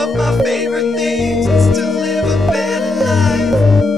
of my favorite things is to live a better life,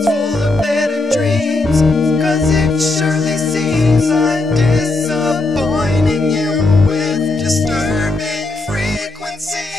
full of better dreams. Cause it surely seems I'm disappointing you with disturbing frequencies.